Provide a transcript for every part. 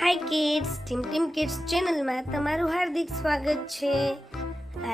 Hi kids team team kids ચેનલમાં તમારું હાર્દિક સ્વાગત છે.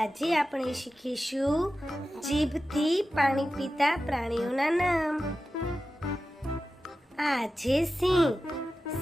આજે આપણે શીખીશું જીભથી પાણી પીતા પ્રાણીઓના નામ. આ છે સિંહ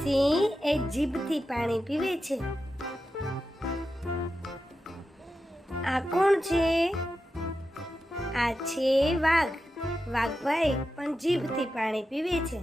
સિંહ એ જીભથી પાણી પીવે છે. આ કોણ છે? આ છે વાઘ. વાઘભાઈ પણ જીભથી પાણી પીવે છે.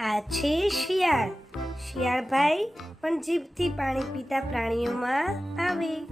આ છે શિયાળ. શિયાળભાઈ પણ જીભથી પાણી પીતા પ્રાણીઓમાં આવે.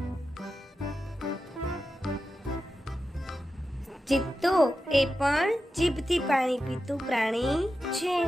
ચિત્તો એ પણ જીભથી પાણી પીતું પ્રાણી છે.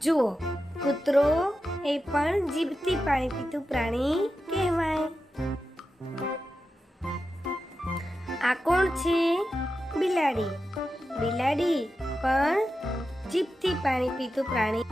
જુઓ, કૂતરો એ પણ જીભથી પાણી પીતું પ્રાણી કહેવાય. આ કોણ છે? બિલાડી. બિલાડી પણ જીભથી પાણી પીતું પ્રાણી.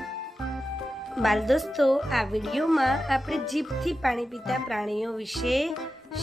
બાલ દોસ્તો, આ વિડીયોમાં આપણે જીભથી પાણી પીતા પ્રાણીઓ વિશે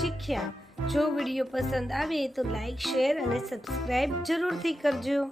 શીખ્યા. જો વીડિયો પસંદ આવે તો લાઈક, શેર અને સબસ્ક્રાઈબ જરૂરથી કરજો.